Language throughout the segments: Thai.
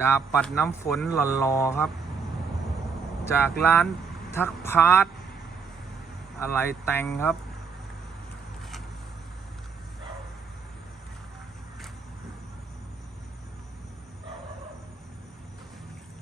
ดาบปัดน้ำฝนหล่อๆครับ จากร้านทักพาร์ทอะไรแต่งครับ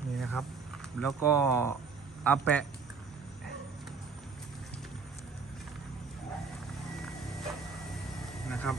นี่นะครับ แล้วก็อาแปะนะครับ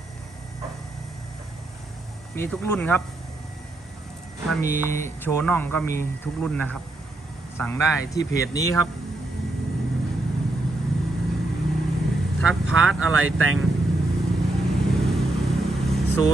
มีทุกรุ่นครับ ถ้ามีโชว์น่องก็มีทุกรุ่นนะครับ สั่งได้ที่เพจนี้ครับ ทักพาร์ทอะไรแต่ง 098 239 6416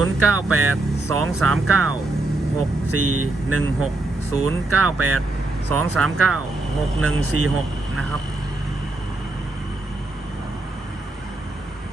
098 239 6146 นะครับ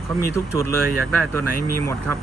เขามีทุกจุดเลยอยากได้ตัวไหนมีหมดครับ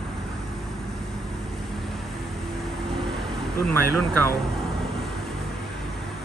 รุ่นใหม่รุ่นเก่า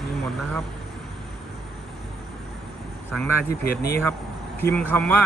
มีหมดนะครับ สั่งได้ที่เพจนี้ครับ พิมพ์คำว่า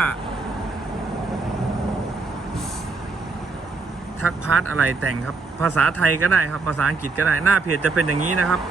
ทักพาร์ทอะไรแต่งครับ ภาษาไทยก็ได้ครับ ภาษาอังกฤษก็ได้ หน้าเพจจะเป็นอย่างนี้นะครับ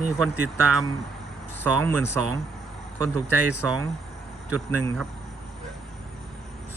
มีคนติดตามสองหมื่นสองคนถูกใจสองจุดหนึ่งครับ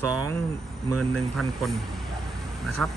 สองหมื่นหนึ่งพันคน นะครับ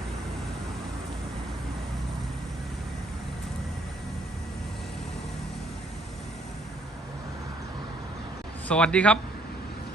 สวัสดีครับ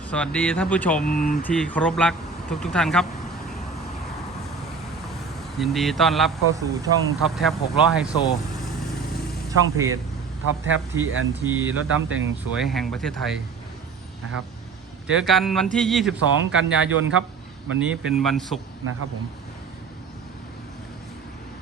สวัสดีท่านผู้ชมที่เคารพรักทุกทุกท่านครับ ยินดีต้อนรับเข้าสู่ช่องท็อปแท็บ6ล้อไฮโซ ช่องเพจท็อปแท็บ TNT รถดำแต่งสวยแห่งประเทศไทยนะครับ เจอกันวันที่ 22 กันยายนครับ วันนี้เป็นวันศุกร์นะครับผม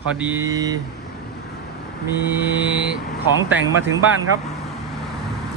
พอดี มีของแต่งมาถึงบ้านครับ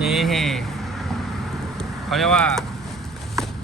นี่เขาเรียกว่า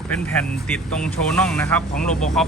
เป็นแผ่นติดตรงโชว์น่องนะครับ ของโลโบคอป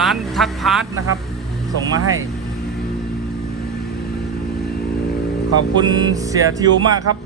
ร้านทักพาร์ทนะครับ ส่งมาให้ ขอบคุณเสียทิวมากครับ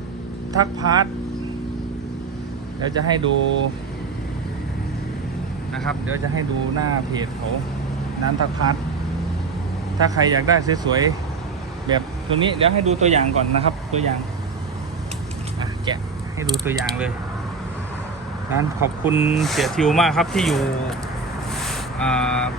ทักพาร์ทเดี๋ยวจะให้ดูนะครับ เดี๋ยวจะให้ดูหน้าเพจเขาร้านทักพาร์ท ถ้าใครอยากได้สวยๆแบบตัวนี้เดี๋ยวให้ดูตัวอย่างก่อนนะครับ ตัวอย่างอะแกะให้ดูตัวอย่างเลยนั้นขอบคุณเสียทิวมากครับที่อยู่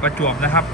ประจวบนะครับ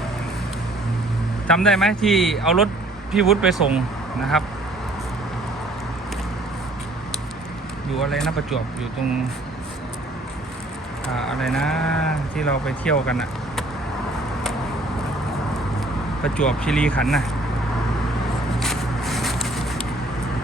จำได้ไหมที่เอารถพี่วุฒิไปส่งนะครับ อยู่อะไรนะประจวบอยู่ตรงออะไรนะที่เราไปเที่ยวกันอะ ประจวบชิรีขันธ์น่ะ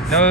แล้ว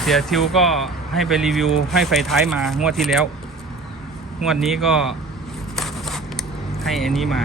เสียทิวก็ให้ไปรีวิวให้ไฟท้ายมางวดที่แล้ว งวดนี้ก็ให้อันนี้มา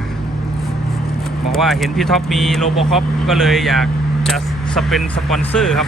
บอกว่าเห็นพี่ท็อปมีโลโบคอปก็เลยอยากจะสเป็นสปอนเซอร์ครับ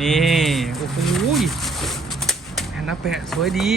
นี่ โอ้โหแผ่นนับแปะสวยดี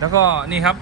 แล้วก็นี่ครับ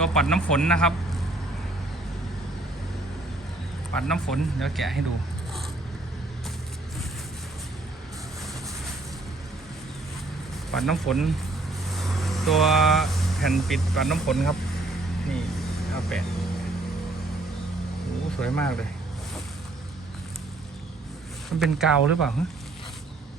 ตัวปัดน้ำฝนนะครับ ปัดน้ำฝนเดี๋ยวแกะให้ดู ปัดน้ำฝน ตัวแผ่นปิดปัดน้ำฝนครับ นี่เอาแปะโอ้สวยมากเลย มันเป็นกาวหรือเปล่า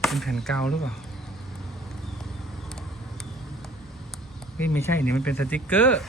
เป็นแผ่นกาวหรือเปล่าเฮ้ยไม่ใช่นี่มันเป็นสติกเกอร์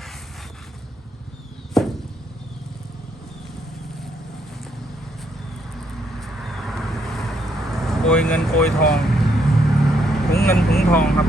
ยเงินโกยทองถุงเงินถุงทองครับ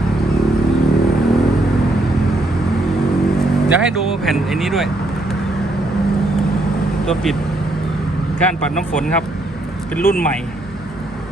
เดี๋ยวให้ดูแผ่นไอ้นี้ด้วย ตัวปิดก้านปัดน้ำฝนครับ เป็นรุ่นใหม่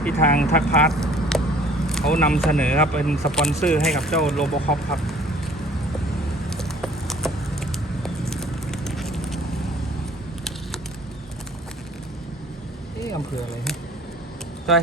ที่ทางทักพาร์ทเขานำเสนอครับ เป็นสปอนเซอร์ให้กับเจ้าโลโบคอปครับเอ๊ะอำเภออะไรฮะจอย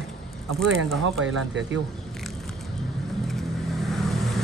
อำเภอยังก็เข้าไปลานเสือติ้ว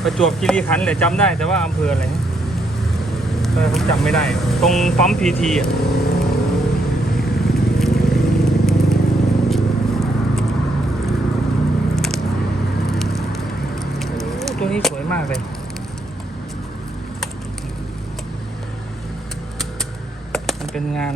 ประจวบคีรีขันธ์เลยจำได้แต่ว่าอำเภออะไรผมจำไม่ได้ ตรงปั๊มพีทีอะตัวนี้สวยมากเลยมันเป็นงาน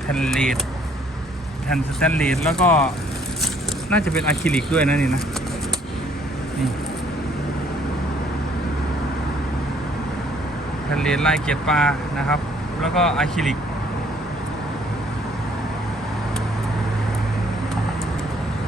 แผ่นเลด แผ่นสแตนเลสแล้วก็น่าจะเป็นอะคริลิกด้วยนะนี่นะนี่แผ่นเลนลายเกียร์ปลานะครับ แล้วก็อะคริลิก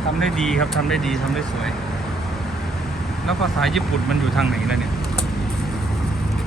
ทำได้ดีครับทำได้ดีทำได้สวย แล้วภาษาญี่ปุ่นมันอยู่ทางไหนแล้วเนี่ย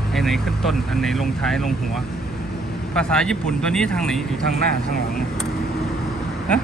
ไอไหนขึ้นต้น อันไหนลงท้ายลงหัว ภาษาญี่ปุ่นตัวนี้ทางไหนอยู่ทางหน้าทางหลัง ฮะ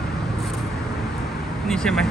นี่ใช่ไหม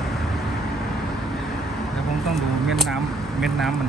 เดี๋ยวผมต้องดูเม็ดน้ำเม็ดน้ำมัน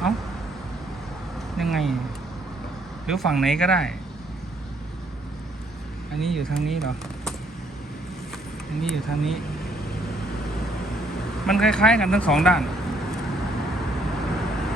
เอ้ายังไง หรือฝั่งไหนก็ได้ อันนี้อยู่ทางนี้เหรอ อันนี้อยู่ทางนี้ มันคล้ายๆกันทั้งสองด้าน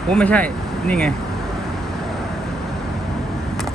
โอ้ไม่ใช่ นี่ไง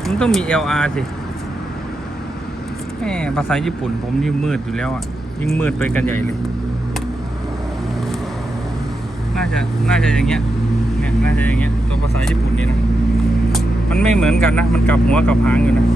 มันต้องมี LR สิ แหมภาษาญี่ปุ่นผมยิ่งมืดอยู่แล้วอะ ยิ่งมืดไปกันใหญ่เลย น่าจะ น่าจะอย่างเงี้ย เนี่ย น่าจะอย่างเงี้ย ตัวภาษาญี่ปุ่นนี่นะ มันไม่เหมือนกันนะ มันกลับหัวกลับหางอยู่นะ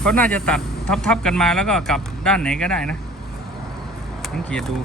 เขาน่าจะตัดทับๆกันมาแล้วก็กลับด้านไหนก็ได้นะ สังเกตดู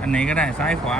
อันไหนก็ได้ซ้ายขวา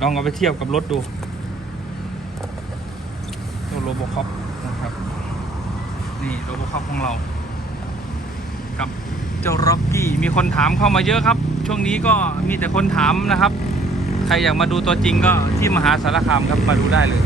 ลองเอาไปเทียบกับรถดูตัวโรบอคอปนะครับ นี่โรบอคอปของเรา กับเจ้าร็อกกี้มีคนถามเข้ามาเยอะครับ ช่วงนี้ก็มีแต่คนถามนะครับ ใครอยากมาดูตัวจริงก็ที่มหาสารคามครับมาดูได้เลย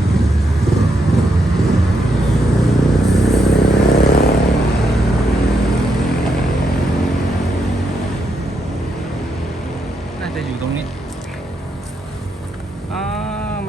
น่าจะอยู่ตรงนี้ อ่า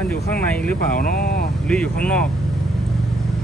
มันอยู่ข้างในหรือเปล่าเนาะหรืออยู่ข้างนอก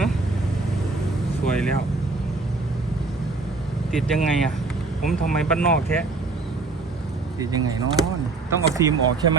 ฮะสวยแล้ว ติดยังไงอะผมทำไมบ้านนอกแท้ติดยังไงเนาะต้องเอาฟิล์มออกใช่ไหม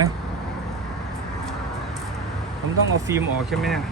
ผมต้องเอาฟิล์มออกใช่ไหมเนี่ย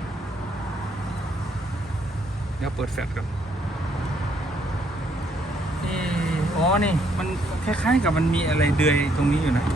เดี๋ยวเปิดแฟลชก่อนอ๋อนี่ มันคล้ายๆกับมันมีอะไรเดือยตรงนี้อยู่นะ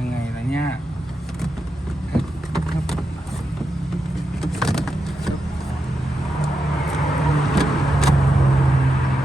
ยังไงล่ะ เนี่ยครับ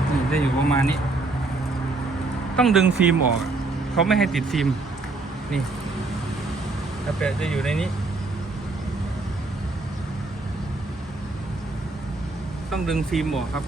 นี่ได้อยู่ประมาณนี้ ต้องดึงฟิล์มออก เขาไม่ให้ติดฟิล์ม นี่กระแปะจะอยู่ในนี้ ต้องดึงฟิล์มออกครับ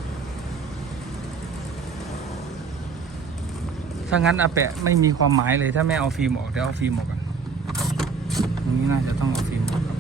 ถ้างั้นอาแปะไม่มีความหมายเลยถ้าไม่เอาฟิล์มออกเดี๋ยวเอาฟิล์มออกกัน รงนี้น่าจะต้องเอาฟิล์มครับ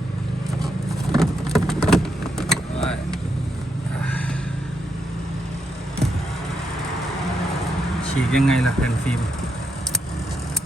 ฉีกยังไงล่ะแผ่นฟิล์ม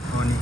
ตัวนี้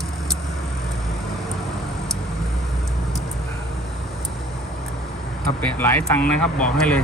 อาแปะหลายตังนะครับบอกให้เลย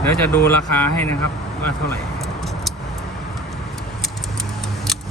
เดี๋ยวจะดูราคาให้นะครับ ว่าเท่าไหร่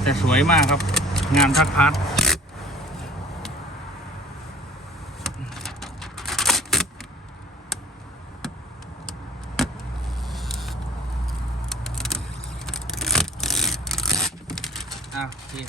แต่สวยมากครับ งานทักพัด อาที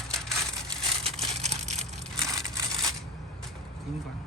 ทิ้งก่อน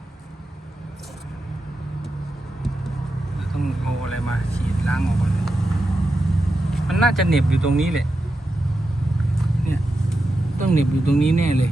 เราต้องเอาอะไรมาฉีดล้างออกก่อน มันน่าจะเหน็บอยู่ตรงนี้แหละ เนี่ย ต้องเหน็บอยู่ตรงนี้แน่เลย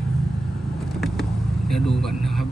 เดี๋ยวดูก่อนนะครับ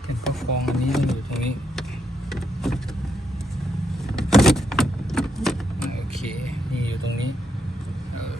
แผ่นประฟองอันนี้ต้องอยู่ตรงนี้อ่าโอเค นี่อยู่ตรงนี้ เออ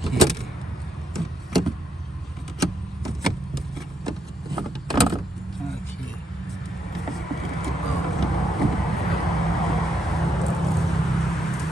โอเคโอเค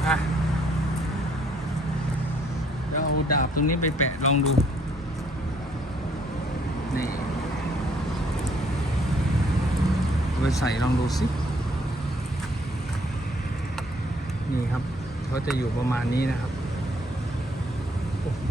อะเดี๋ยวเอาดาบต รงนี้ไปแปะลองดูนี่ไปใส่ลองดูสินี่ครับเขาจะอยู่ประมาณนี้นะครับโอ้โห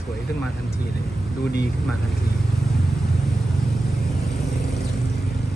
สวยขึ้นมาทันทีเลย ดูดีขึ้นมาทันที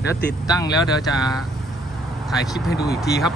เดี๋ยวติดตั้งแล้วเดี๋ยวจะถ่ายคลิปให้ดูอีกทีครับ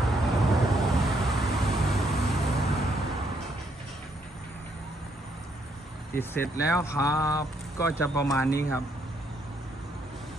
ติดเสร็จแล้วครับ ก็จะประมาณนี้ครับ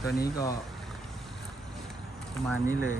ตัวนี้ก็ประมาณนี้เลย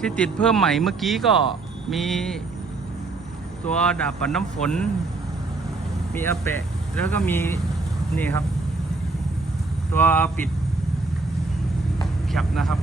ที่ติดเพิ่มใหม่เมื่อกี้ก็มีตัวดาบปันน้ำฝน มีอาแปะ แล้วก็มีนี่ครับ ตัวปิดแคปนะครับ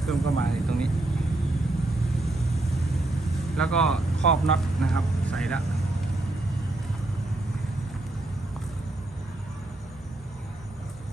เพิ่มเข้ามาในตรงนี้ แล้วก็ครอบน็อตนะครับ ใส่แล้ว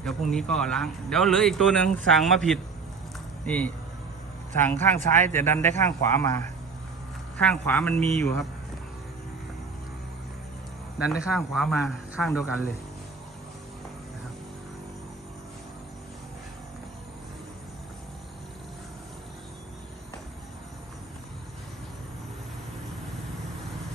เดี๋ยวพรุ่งนี้ก็ล้าง เดี๋ยวเหลืออีกตัวหนึ่งสั่งมาผิด นี่ สั่งข้างซ้ายแต่ดันได้ข้างขวามา ข้างขวามันมีอยู่ครับ ดันได้ข้างขวามาข้างเดียวกันเลยนะครับ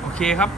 โอ เคครับ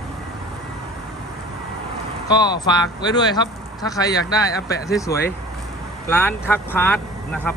ก็ฝากไว้ด้วยครับ ถ้าใครอยากได้อาแปะที่สวย ร้านทักพาร์ทนะครับ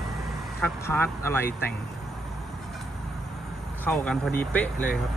ทักพาร์ทอะไรแต่ง เข้ากันพอดีเป๊ะเลยครับ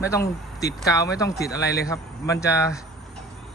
ไม่ต้องติดกาวไม่ต้องติดอะไรเลยครับ มันจะ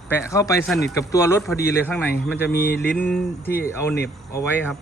แปะเข้าไปสนิทกับตัวรถพอดีเลยข้างใน มันจะมีลิ้นที่เอาเน็บเอาไว้ครับ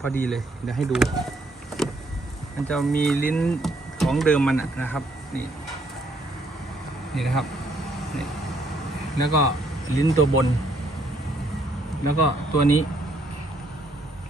พอดีเลย เดี๋ยวให้ดู มันจะมีลิ้น ของเดิมมันนะครับ นี่ นี่นะครับนี่แล้วก็ลิ้นตัวบน แล้วก็ตัวนี้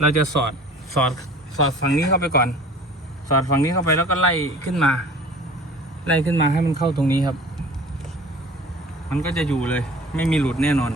เราจะสอดสอดสอดฝั่งนี้เข้าไปก่อน สอดฝั่งนี้เข้าไปแล้วก็ไล่ขึ้นมา ไล่ขึ้นมาให้มันเข้าตรงนี้ครับ มันก็จะอยู่เลย ไม่มีหลุดแน่นอน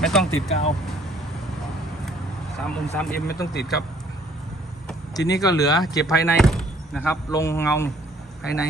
ไม่ต้องติดกาวสามองสามเอ็มไม่ต้องติดครับ ทีนี้ก็เหลือเก็บภายใน นะครับ ลงเงาภายใน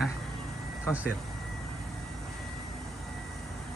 นะก็เสร็จ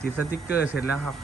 ติดสติกเกอร์เสร็จแล้วครับ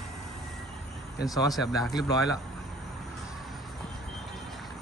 เป็นซอสแสบดากเรียบร้อยแล้ว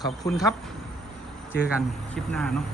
ขอบคุณครับ เจอกันคลิปหน้าเนาะ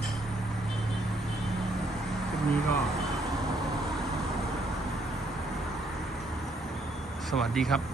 คลิปนี้ก็ สวัสดีครับ